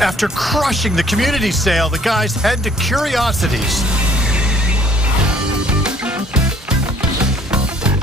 After crushing the community sale, the guys head to Curiosities.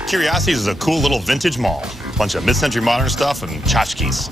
Curiosities is a cool little vintage mall. Bunch of mid-century modern stuff and tchotchkes.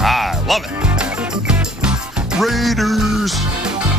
I love it. Raiders.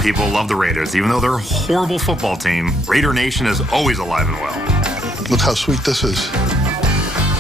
People love the Raiders. Even though they're a horrible football team, Raider Nation is always alive and well. Look how sweet this is.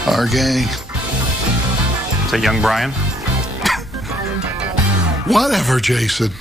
Our gang. Is that young Bryan? Whatever, Jason.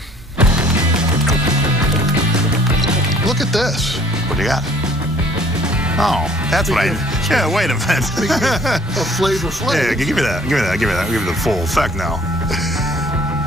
Look at this. What do you got? Oh, that's what I. Yeah, wait a minute. A flavor flavor. Yeah, give me that. Give me that. Give me that. Give me the full effect now.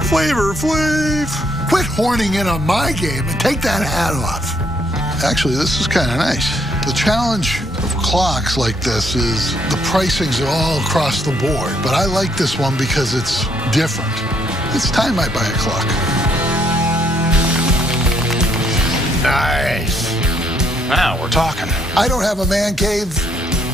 Flavor Flav. Quit horning in on my game and take that hat off. Actually, this is kind of nice. The challenge of clocks like this is the pricing's are all across the board, but I like this one because it's different. It's time I buy a clock. Nice. Now we're talking. I don't have a man cave.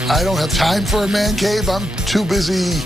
I don't have time for a man cave. I'm too busy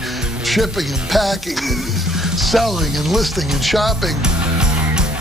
shipping and packing and selling and listing and shopping.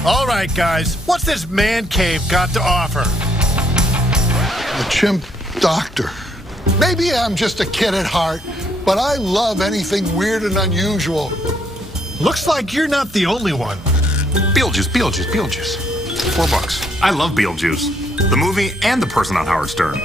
All right, guys, what's this man cave got to offer? The chimp doctor. Maybe I'm just a kid at heart, but I love anything weird and unusual. Looks like you're not the only one. Beetlejuice, Beetlejuice, Beetlejuice. Four bucks. I love Beetlejuice. The movie and the person on Howard Stern.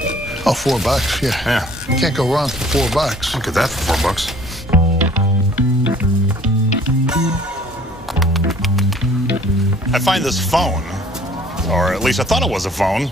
Oh, four bucks, yeah. Yeah. Can't go wrong for four bucks. Look at that for four bucks. I find this phone, or at least I thought it was a phone.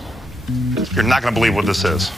You're not going to believe what this is.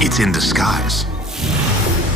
It's in disguise.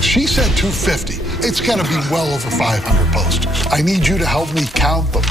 She said 250. It's got to be well over 500 posters. I need you to help me count them.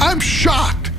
I'm shocked.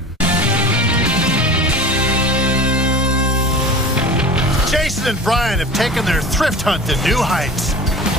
Jason and Bryan have taken their thrift hunt to new heights.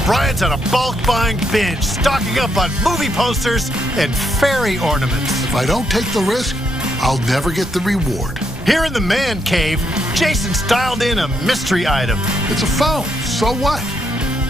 Bryan's on a bulk buying binge, stocking up on movie posters and fairy ornaments. If I don't take the risk, I'll never get the reward. Here in the man cave, Jason styled in a mystery item. It's a phone. So what?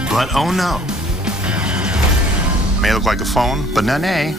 But oh no. May look like a phone, but nay nay.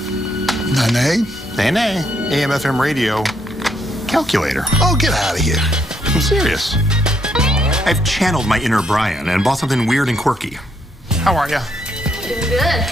Nane? Nay nay. AM FM radio calculator. Oh, get out of here. I'm serious. I've channeled my inner Bryan and bought something weird and quirky. How are you? Doing good.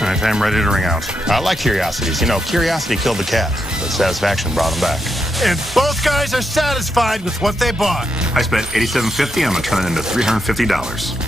All right, I'm ready to ring out. I like curiosities. You know, curiosity killed the cat, but satisfaction brought him back. And both guys are satisfied with what they bought. I spent $87.50. I'm gonna turn it into $350.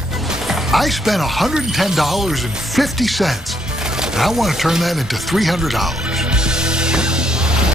I spent $110.50, and I want to turn that into $300.